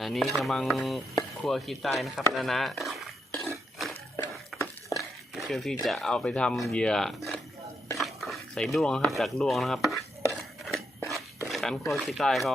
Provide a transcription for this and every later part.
อันนี้กำลังครัวขี้ใต้นะครับนะนะเพื่อที่จะเอาไปทำเหยื่อ ใส่ด้วงนะครับจากด้วงนะครับ การคั่วขี้ใต้ก็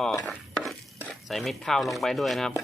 ใส่เม็ดข้าวลงไปด้วยนะครับ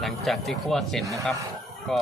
หลังจากที่คั่วเสร็จนะครับ ก็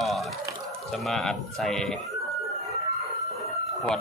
จะมาอัดใส่ขวด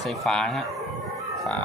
ใส่ฝานะฮะฝา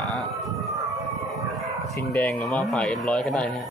ซิงแดงหรือว่าฝาเอ็มร้อยก็ได้นะ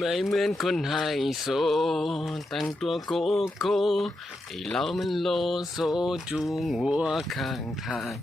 ไม่เหมือนคนไฮโซ แต่งตัวโกโก้ไอเรามันโลโซจูงหัวข้างทาง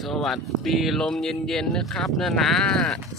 สวัสดีลมเย็นๆนะครับนะนะ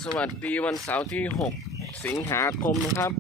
สวัสดีวันเสาร์ที่ 6 สิงหาคมนะครับ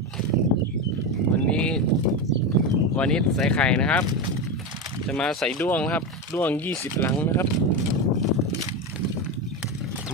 วันนี้วันนี้ใส่ไข่นะครับ จะมาใส่ด้วงนะครับ ด้วง 20 หลังนะครับ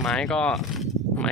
ไม้ก็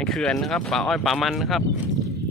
เขื่อนนะครับป่าอ้อยป่ามันนะครับ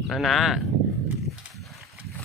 นะนะ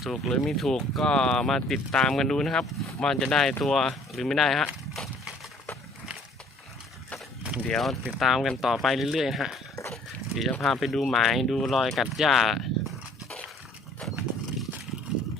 ถูกหรือไม่ถูกก็มาติดตามกันดูนะครับว่าจะได้ตัวหรือไม่ได้ฮะเดี๋ยวติดตามกันต่อไปเรื่อยๆฮะเดี๋ยวจะพาไปดูหมายดูรอยกัดหญ้า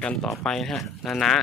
กันต่อไปฮะนะนะ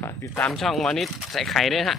ฝากติดตามช่องวันนี้ใส่ไข่ด้วยฮะ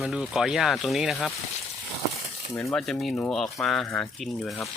มาดูกอหญ้าตรงนี้นะครับ เหมือนว่าจะมีหนูออกมาหากินอยู่ครับ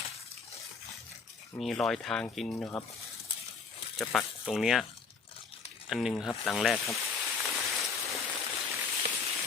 มีรอยทางกินอยู่ครับ จะปักตรงเนี้ยอันหนึ่งครับหลังแรกครับ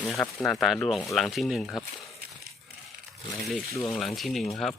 นี่ครับหน้าตาดวงหลังที่หนึ่งครับหมายเลขดวงหลังที่หนึ่งครับ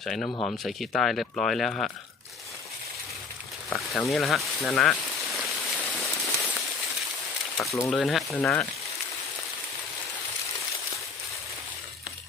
ใส่น้ำหอมใส่ขี้ใต้เรียบร้อยแล้วฮะปักแถวนี้แหละฮะนะนะปักลงเลยนะฮะนะนะ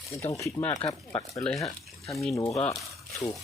ไม่ต้องคิดมากครับ ปักไปเลยฮะ ถ้ามีหนูก็ถูก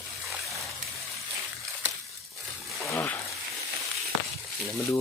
เดี๋ยวมาดู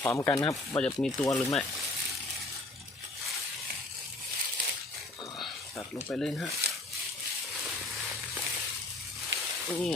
พร้อมกันนะครับ ว่าจะมีตัวหรือไม่ตัดลงไปเลยนะฮะนี่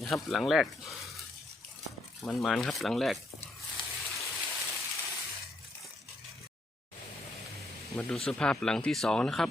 นะครับหลังแรก มันมันๆครับหลังแรก มาดูสภาพหลังที่สองนะครับ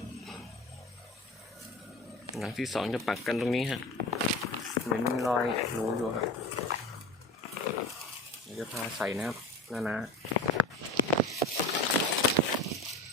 หลังที่สองจะปักกันตรงนี้ฮะเหมือนมีรอยหนูอยู่ครับเดี๋ยวจะพาใส่นะครับนะนะ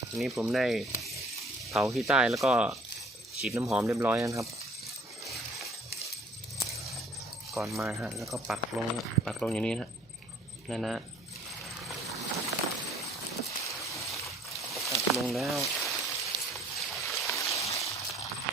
ทีนี้ผมได้เผาขี้ใต้แล้วก็ฉีดน้ำหอมเรียบร้อยนะครับ ก่อนมาฮะแล้วก็ปักลงปักลงอย่างนี้นะนะนะ ตัด ลงแล้ว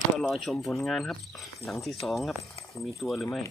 ก็รอชมผลงานครับ หลังที่สองครับ มีตัวหรือไม่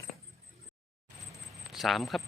สามครับ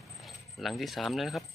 หลังที่สามแล้วนะครับ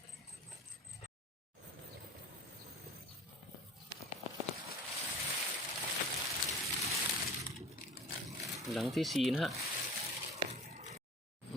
หลังที่สี่นะฮะ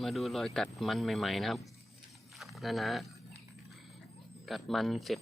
มาดูรอยกัดมันใหม่ ๆ นะครับนะนะ กัดมันเสร็จ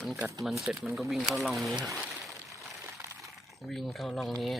มันกัดมันเสร็จมันก็วิ่งเข้าร่องนี้ครับวิ่งเข้าร่องนี้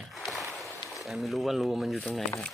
แต่ไม่รู้ว่ารูมันอยู่ตรงไหนครับ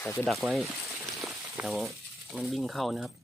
แต่จะดักไว้แต่ว่ามันวิ่งเข้านะครับ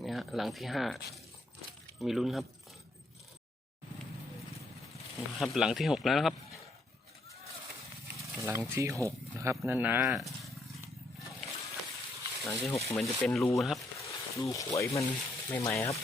เนี่ยฮะหลังที่ห้ามีลุ้นครับครับหลังที่หกแล้วนะครับ หลังที่หกนะครับนั่นนะหลังที่หกเหมือนจะเป็นรูนะครับ รูขวยมันใหม่ๆครับ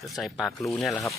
จะใส่ปากรูเนี่ยแหละครับ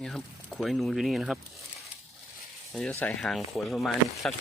นี่ครับขวยหนูอยู่นี่นะครับเราจะใส่ห่างขวยประมาณสัก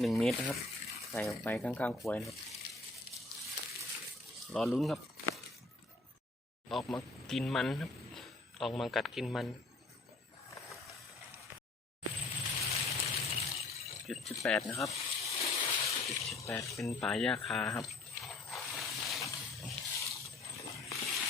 หนึ่งเมตรนะครับ ใส่ออกไปข้างๆขวยนะครับ รอลุ้นครับ ออกมากินมันครับ ออกมากัดกินมันจ็ดสิบแปดนะครับจ็ดสิบแปดเป็นป่าหญ้าคาครับ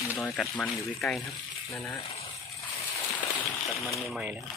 มีรอยกัดมันอยู่ใกล้ๆนะครับนั่นนะกัดมันใหม่ๆแล้ว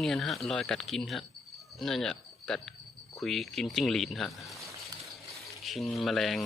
เนี่ยนะฮะรอยกัดกินฮะน่าจะกัดคุยกินจิ้งหรีดนฮะกินแมลง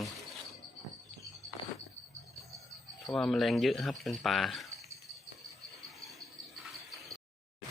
เพราะว่าแมลงเยอะครับเป็นป่า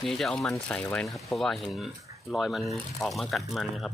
นี้จะเอามันใส่ไว้นะครับ เพราะว่าเห็นรอยมันออกมากัดมันครับ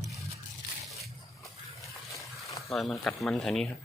รอยมันกัดมันแถวนี้ครับ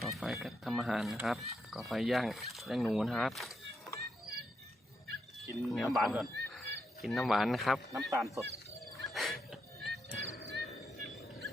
ก่อไฟกับทำอาหารนะครับก่อไฟย่างย่างหนูนะครับ กินน้ำหวานก่อน กินน้ำหวานนะครับ น้ำตาลสด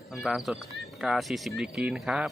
น้ำตาลสดกา 40ดีกรีนะครับ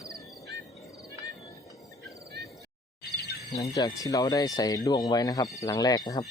หลังจากที่เราได้ใส่ด้วงไว้นะครับ หลังแรกนะครับ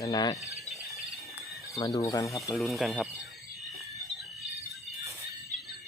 นะนะ มาดูกันครับ มาลุ้นกันครับ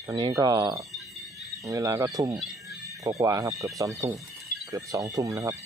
ตอนนี้ก็เวลาก็ทุ่มกว่าครับ เกือบสองทุ่มเกือบสองทุ่มนะครับ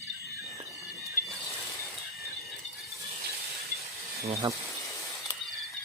นี่ครับ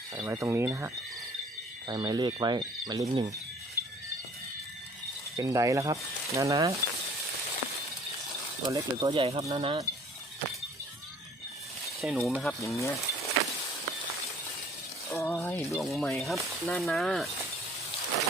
ใส่ไว้ตรงนี้นะฮะ ใส่หมายเลขไว้หมายเลขหนึ่ง เป็นไดแล้วครับนะนะ ตัวเล็กหรือตัวใหญ่ครับนะนะ ใช่หนูไหมครับ อย่างเงี้ยโอ้ยดวงใหม่ครับนะนะ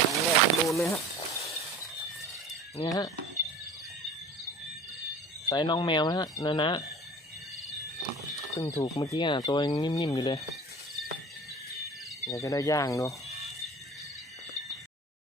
ครั้งแรกโดนเลยฮะเนี่ยฮะใส่น้องแมวนะฮะนะนะเพิ่งถูกเมื่อกี้อะตัวยังนิ่มๆอยู่เลยอยากจะได้ย่างดู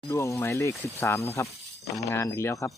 ดวงหมายเลขสิบสามนะครับทำงานอีกแล้วครับ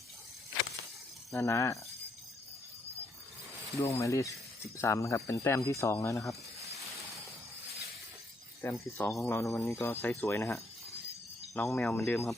นานะดวงหมายเลขสิบสามนะครับ เป็นแต้มที่สองแล้วนะครับ แต้มที่สองของเราในวันนี้ก็ไซส์สวยนะฮะน้องแมวเหมือนเดิมครับ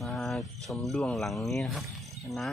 มาชมดวงหลังนี้นะครับนะ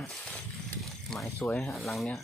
หมายสวยฮะหลังเนี้ย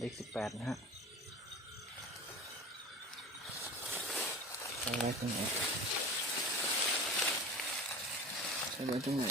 เลขสิบแปดนะฮะ ใช้ไว้ตรงไหนใช้ไว้ตรงไหน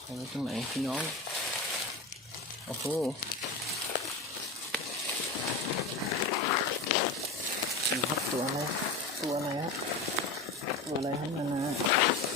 ใช้ไว้ตรงไหนพี่น้อง โอ้โหนี่ครับตัวอะไรตัวอะไรฮะตัวอะไรครับนานา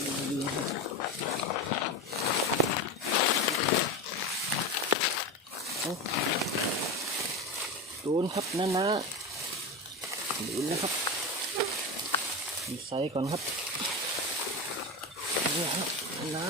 ดูดีๆครับ โดน ครับนะนะโดนนะครับดีไซน์ก่อนครับนี่ฮะนะ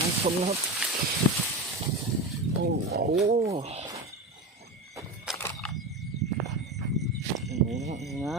มาชมนะครับ โอ้โหนี่ฮะนี่นะ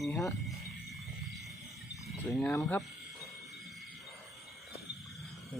นี่ฮะสวยงามครับ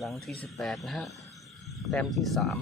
หลังที่สิบแปดนะฮะแต้มที่สาม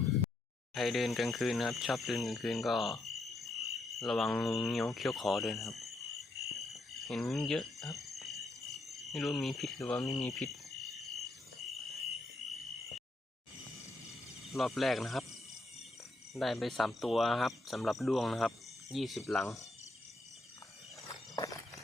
ใครเดินกลางคืนนะครับ ชอบเดินกลางคืนก็ ระวังงูเงี้ยวเขี้ยวขอด้วยนะครับ เห็นเยอะครับ ไม่รู้มีพิษหรือว่าไม่มีพิษ รอบแรกนะครับ ได้ไปสามตัวครับสำหรับด้วงนะครับยี่สิบหลัง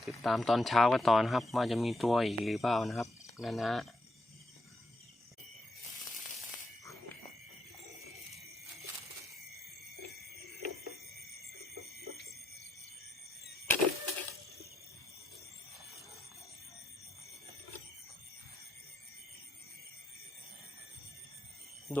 ติดตามตอนเช้ากันตอนครับว่าจะมีตัวอีกหรือเปล่านะครับนะนะ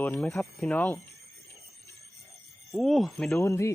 นไหมครับ พี่น้อง อู้ไม่โดนพี่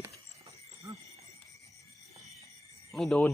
ไม่โดน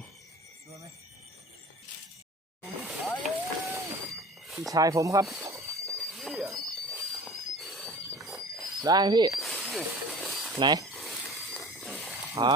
พี่ชายผมครับ ได้ไหมพี่ ไหน อ่า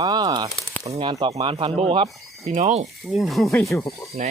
ผลงานตอกหมานพันโบครับ พี่น้อง ยิ่งดูไม่อยู่ ไหน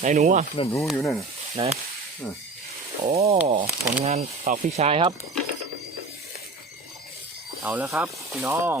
ไหนหนูอะนั่นรู้อยู่นั่นน่ะไหน อืม โอ้ผลงานตอกพี่ชายครับ เอาแล้วครับพี่น้อง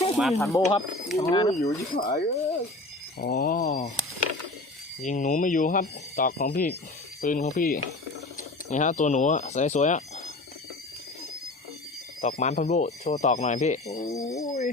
ตอกหมานพันโบครับทำงานครับอยู่ยิ่งหายเอ้ยอ๋อยิงหนูไม่อยู่ครับ ตอกของพี่ปืนของพี่นี่ฮะตัวหนูอะสวยๆอะตตอกมันพันโบโชว์ตอกหน่อยพี่โอ้ย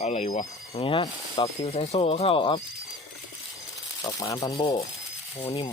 อะไรวะนี่ฮะตอกคิวไซโซ่เข้าครับตอกหมาพันโบโอ้นิ่ม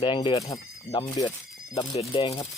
แดงเดือดครับดำเดือดดำเดือดแดงครับ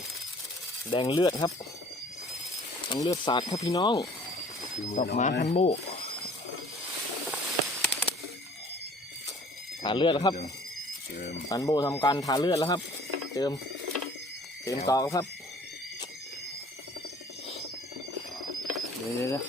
แดงเลือดครับต้องเลือดสาดครับพี่น้องตอกหมาพันโบทาเลือดแล้วครับพันโบทำการทาเลือดแล้วครับเติมเติมตอกครับเดี๋ยวเดี๋ยว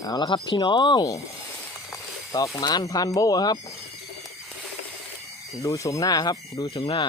เอาละครับพี่น้องตอกมานพันโบครับ ดูชมหน้าครับ ดูชมหน้า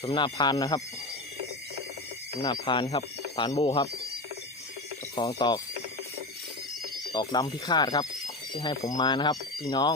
ชมหน้าพานนะครับชมหน้าพานครับพานโบครับของตอกตอกดำพิฆาตครับ ที่ให้ผมมานะครับ พี่น้อง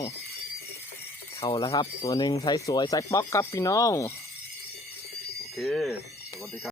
เข้าแล้วครับ ตัวหนึ่งใช้สวยใช้ป๊อกครับพี่น้อง โอเค สวัสดีครับ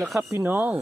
แล้วครับพี่น้อง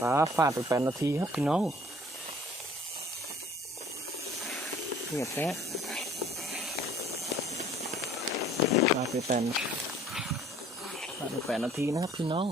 ปลาฟาดไปแปดนาทีครับพี่น้องเงียบแป๊ะฟาดไปแปดฟาดไปแปดนาทีนะครับพี่น้อง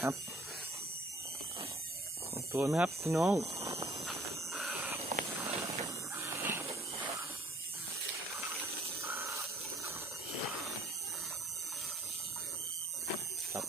ครับตัวไหมครับพี่น้อง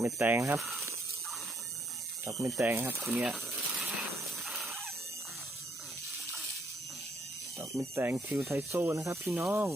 ดอกเม็ดแตงครับดอกเม็ดแตงครับทีเนี้ยดอกเม็ดแตงคิวไทโซนะครับ พี่น้อง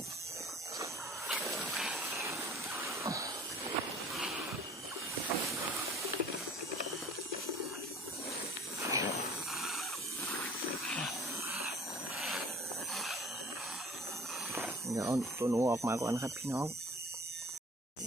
เดี๋ยวเอาตัวหนูออกมาก่อนนะครับพี่น้อง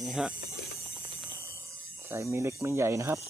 นี่ฮะ ใส่ไม่เล็กไม่ใหญ่นะครับ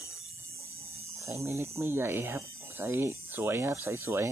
ใส่ไม่เล็กไม่ใหญ่ครับใส่สวยครับใส่สวย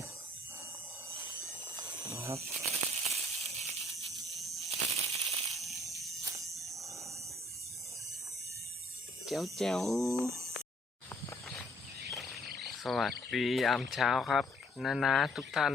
นะครับแจ๋วแจ๋วสวัสดียามเช้าครับนานาทุกท่าน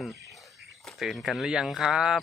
ตื่นกันหรือยังครับ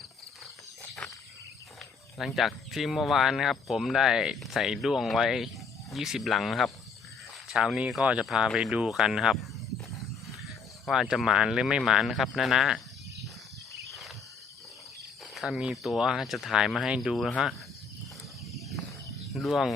หลังจากที่เมื่อวานนะครับ ผมได้ใส่ด้วงไว้ 20หลังนะครับ เช้านี้ก็จะพาไปดูกันครับ ว่าจะหมานหรือไม่หมานนะครับนะนะถ้ามีตัวจะถ่ายมาให้ดูนะฮะด้วง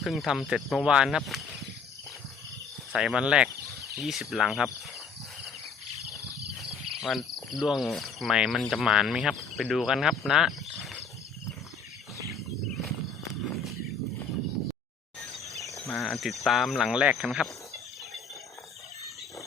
เพิ่งทำเสร็จเมื่อวานครับ ใส่วันแรก20หลังครับว่าด้วงใหม่มันจะหมานไหมครับ ไปดูกันครับนะ มา ติดตามหลังแรกกันครับ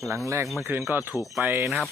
หลังแรกเมื่อคืนก็ถูกไปนะครับ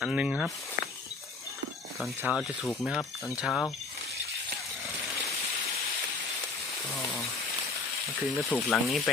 อันหนึงครับ ตอนเช้าจะถูกไหมครับ ตอนเช้าก็เมื่อคืนก็ถูกหลังนี้ไป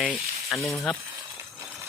อันหนึงครับ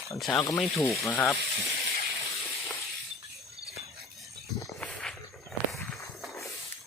ตอนเช้าก็ไม่ถูกนะครับ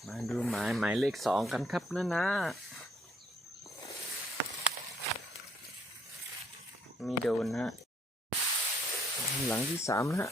มาดูหมายหมายเลขสองกันครับนะนะ มีโดนนะฮะหลังที่สามนะฮะ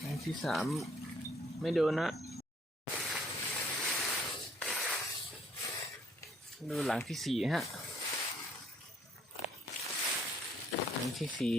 หลังที่สามไม่โดนนะดูหลังที่สี่ฮะหลังที่สี่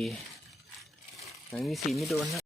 หลังที่สี่ไม่โดนนะ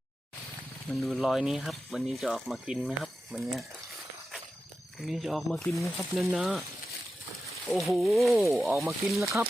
มันดูรอยนี้ครับ วันนี้จะออกมากินไหมครับ วันเนี้ย วันนี้จะออกมากินนะครับนั่นนะ โอ้โห ออกมากินแล้วครับ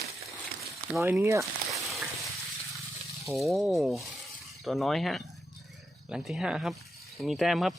น้อยเนี้ยโอ้ตัวน้อยฮะ หลังที่ห้าครับ มีแต้มครับ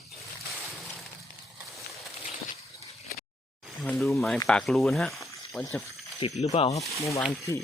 มาดูหมายปากรูนฮะว่าจะติดหรือเปล่าครับ เมื่อวานที่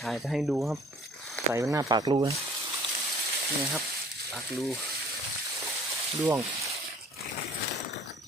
ถ่ายไปให้ดูครับ ใส่ไว้หน้าปากรูนะนี่ครับ ปากรูด้วง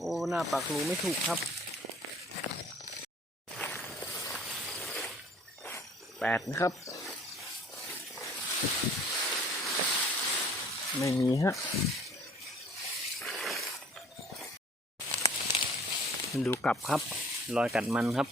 โอ้ หน้าปากรูไม่ถูกครับแปดนะครับ ไม่มีฮะดูกลับครับ รอยกัดมันครับ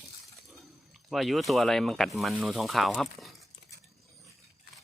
ว่ายุตัวอะไรมันกัดมันหนูทองขาวครับ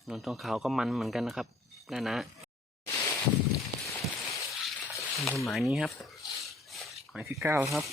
หนูทองขาวก็มันเหมือนกันนะครับนั่นนะต้นไม้นี้ครับายที่เก้าครับ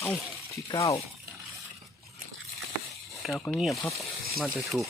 เอ้าที่เก้าเก้าก็เงียบครับมันจะถูก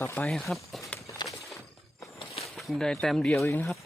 ต่อไปครับได้แต้มเดียวเองครับ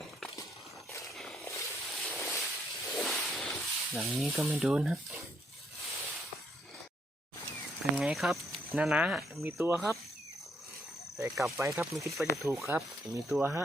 หลังนี้ก็ไม่โดนครับ เป็นไงครับ นะนะ มีตัวครับแต่กลับไปครับไม่คิดว่าจะถูกครับ มีตัวฮะ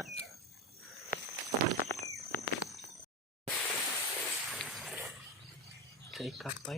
ใส่กลับไป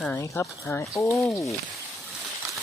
หายครับหายโอ้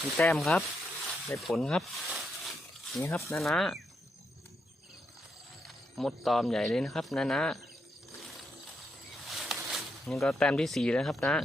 มีแต้มครับ ได้ผลครับ นี่ครับนะนะมดตอมใหญ่เลยนะครับนะนะนี่ก็แต้มที่สี่แล้วครับนะ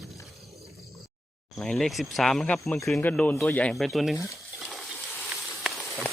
หมายเลขสิบสามนะครับ เมื่อคืนก็โดนตัวใหญ่ไปตัวหนึ่งครับ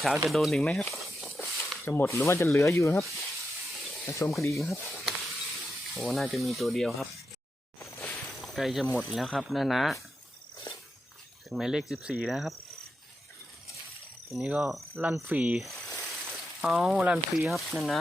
เช้าจะโดนอีกไหมครับ จะหมดหรือว่าจะเหลืออยู่นะครับมาชมคดีกันครับ โอ้ น่าจะมีตัวเดียวครับ ใกล้จะหมดแล้วครับนะนะ ถึงหมายเลขสิบสี่แล้วครับทีนี้ก็ลั่นฟรี เอาลั่นฟรีครับนั่นะ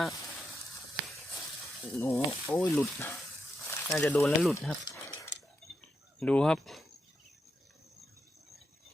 หนูโอ้ยหลุด น่าจะโดนแล้วหลุดครับ ดูครับ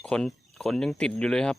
ขนขนยังติดอยู่เลยครับ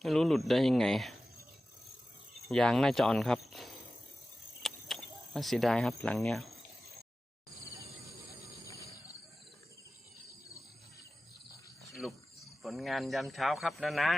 ไม่รู้หลุดได้ยังไง ยางน่าจะอ่อนครับน่าเสียดายครับหลังเนี้ยสรุปผลงานยามเช้าครับนะนะ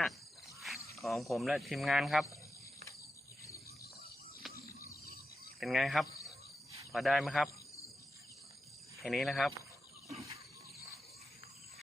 ของผมและทีมงานครับ เป็นไงครับ พอได้ไหมครับ แค่นี้นะครับ